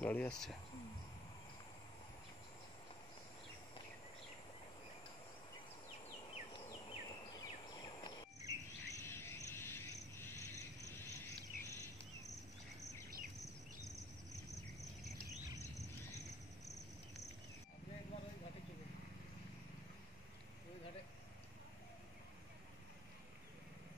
Gloria sea.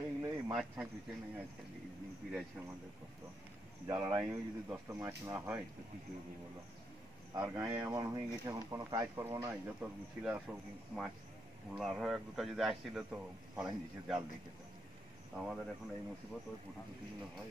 এগুলো এই মাছ দিতে নেই আজকাল দিন পিড়াইছে আমাদের কষ্ট। জ্বালাড়াইও যদি দশটা মাছ না হয়, তো কী করব বলো? আর গায়ে এমন হয়ে গেছে, এখন কোনো কাজ করব না, যত ছিল সব মাছ আরও এক দুটা যদি আসছিল তো ফলাই দিচ্ছে জাল তো আমাদের এখন এই মুসিবত ওই পুটি টুটিগুলো হয়।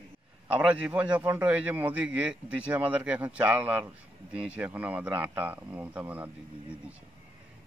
আমরা জীবনযাপনটা এই যে মোদি দিচ্ছে আমাদেরকে এখন চাল আর দিয়েছে এখন আমাদের আটা মমতা ব্যানার্জি দিয়ে দিচ্ছে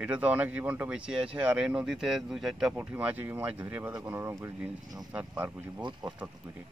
এটা তো অনেক জীবনটা বেঁচে আছে, আর এই নদীতে দু চারটা পুঁটি মাছ, এই মাছ ধরে বাদে কোনো রকম করে জিনিস সংসার পার করছি, বহুত কষ্ট করে।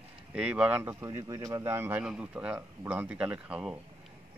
এই বাগানটা তৈরি করে বাদে আমি ভাবলাম দু টাকা বুড়ান্তিকালে খাব।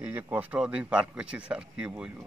এই যে কষ্ট দিন পার করছি, স্যার, কী বলব?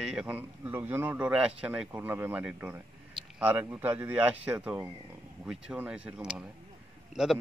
এই এখন লোকজনও ডরে আসছে না এই করোনা বেমারির ডরে। আর এক দুটা যদি আসছে তো ঘুরছেও না সেরকমভাবে দাদা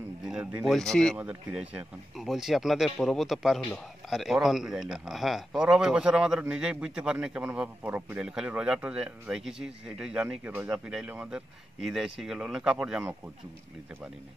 বলছি- আমাদের ফিরেছে এখন। বলছি আপনাদের পরবও তো পার হলো আর এখন হ্যাঁ। হ্যাঁ পরব বছর আমাদের নিজেই বুঝতে পারিনি কেমন ভাবে পরব খালি রোজাটা রেখেছি সেটাই জানি কি রোজা আমাদের ঈদ এসে গেল কাপড় জামা কচু নিতে পারিনি।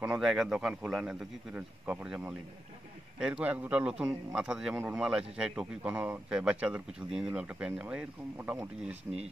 কোনো জায়গার দোকান খোলা নেই তো কী করে কাপড় জামা নিবে? এরকম এক দুটা নতুন মাথাতে যেমন রুমাল আছে চাই টপি কোনো চাই বাচ্চাদের কিছু দিয়ে দিল একটা প্যান্ট জামা এরকম মোটামুটি জিনিস নিয়ে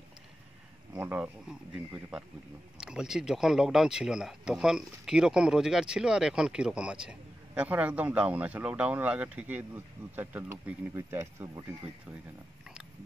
মোটা দিন করে পার করল। বলছি যখন লকডাউন ছিল না তখন কি রকম রোজগার ছিল আর এখন কি রকম আছে? এখন একদম ডাউন আছে। লকডাউনের আগে ঠিকই দু দু চারটা লোক পিকনিক করতে আসতো বোটিং করতে এখানে।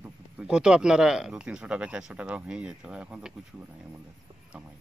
দু- দু- কত আপনারা দু তিনশো টাকা চারশো টাকা হয়ে যেত। এখন তো কিছু নাই আমাদের কামাই।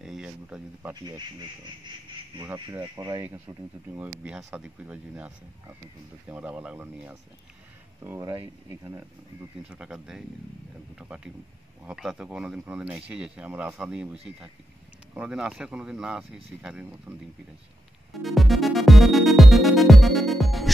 এই এক দুটা যদি পার্টি আসছিল তো ঘোরাফেরা করাই এখানে শুটিং টুটিং ওই বিহার শাদি করবার জন্য আসে আসুন কিন্তু ক্যামেরা লাগল নিয়ে আসে। তো ওরাই এখানে দু তিনশো টাকা দেয় এক দুটো পার্টি হপ্তাহতে তো কোনোদিন কোনো দিন এসেই গেছে আমরা আশা নিয়ে বসেই থাকি। কোনো দিন আসে কোনো দিন না আসে শিকারের মতন দিন ফিরেছে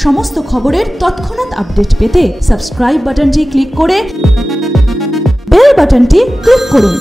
সমস্ত খবরের তৎক্ষণাৎ আপডেট পেতে সাবস্ক্রাইব বাটনটি ক্লিক করে বেল বাটনটি ক্লিক করুন।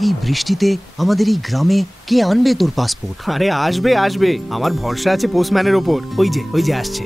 এই বৃষ্টিতে আমাদের এই গ্রামে কে আনবে তোর পাসপোর্ট আরে আসবে আসবে। আমার ভরসা আছে পোস্টম্যানের ওপর। ওই যে ওই যে আসছে।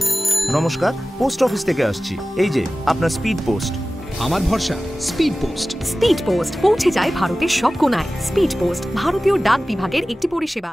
নমস্কার পোস্ট অফিস থেকে আসছি। এই যে আপনার স্পিড পোস্ট আমার ভরসা স্পিড পোস্ট স্পিড পোস্ট পৌঁছে যায় ভারতের সব কোনায়। স্পিড পোস্ট ভারতীয় ডাক বিভাগের একটি পরিষেবা।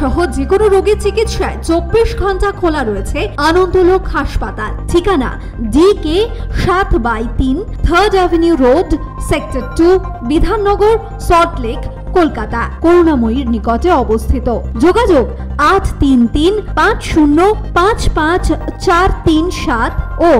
সহ যে কোনো রোগীর চিকিৎসায় চব্বিশ ঘণ্টা খোলা রয়েছে আনন্দলোক হাসপাতাল। ঠিকানা ডি কে সাত বাই তিন third avenue road sector two Bidhannagar Salt Lake Kolkata, করুণাময়ীর নিকটে অবস্থিত। যোগাযোগ আট তিন তিন পাঁচ শূন্য পাঁচ পাঁচ চার তিন সাত ও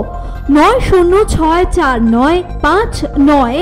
নয় শূন্য ছয় চার নয় পাঁচ নয়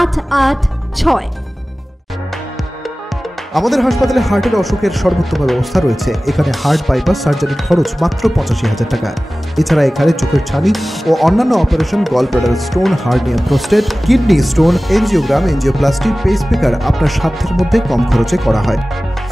আট আট ছয়। আমাদের হাসপাতালে হার্টের অসুখের সর্বোত্তম ব্যবস্থা রয়েছে। এখানে হার্ট বাইপাস সার্জারির খরচ মাত্র পঁচাশি হাজার টাকা। এছাড়া এখানে চোখের ছানি ও অন্যান্য operation gall bladder stone hernia prostate kidney stone angiogram angioplasty pacemaker আপনার সাধ্যের মধ্যে কম খরচে করা হয়।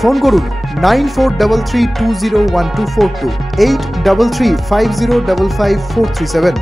ফোন করুন nine four double three two zero one two four two, eight double three five zero double five four three seven,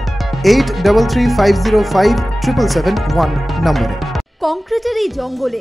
eight double three five zero five triple seven one নম্বরে। কংক্রিটের এই জঙ্গলে